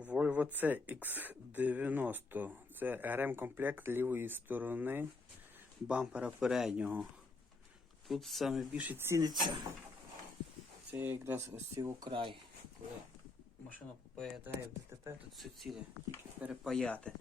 Volvo CX90. Це РМ-комплект лівої сторони бампера переднього. Тут саме більше ціниться. Це якраз ось цей край. Коли машина поїдає в ДТП, тут все ціле. Тільки перепаяти.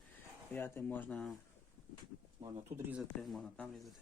Паяти можна, можна тут різати, можна там різати.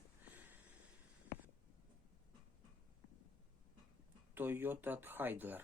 Toyota Hydler.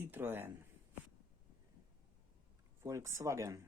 Citroen. Volkswagen.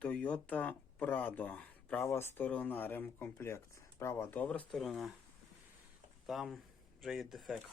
Toyota Prado. Права сторона, ремкомплект. Права добра сторона. Там вже є дефект.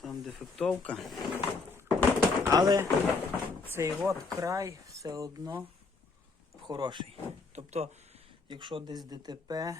Там дефектовка. Але цей от край все одно хороший. Тобто, якщо десь ДТП,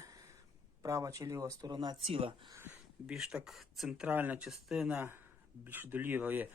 права чи ліва сторона ціла, більш так центральна частина, більш доліва є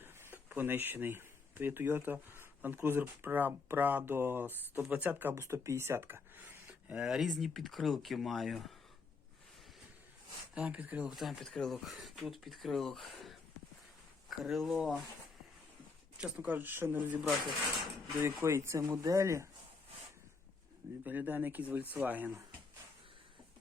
понищений. То є Toyota Land Cruiser Prado 120 або 150. Е, Різні підкрилки маю. Там підкрилок, там підкрилок, тут підкрилок. Крило. Чесно кажучи, ще не розібрався, до якої це моделі. Виглядає на якийсь Volkswagen.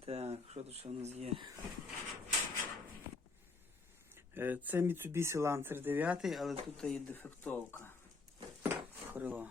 Так, що тут ще в нас є? Е, Це Mitsubishi Lancer 9, але тут є дефектовка. Крило.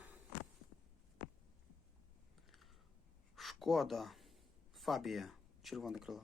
Шкода. Фабія. Червоне крило.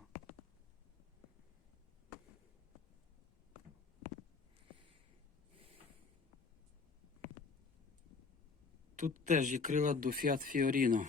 Тут теж є крила до Fiat Fiorino.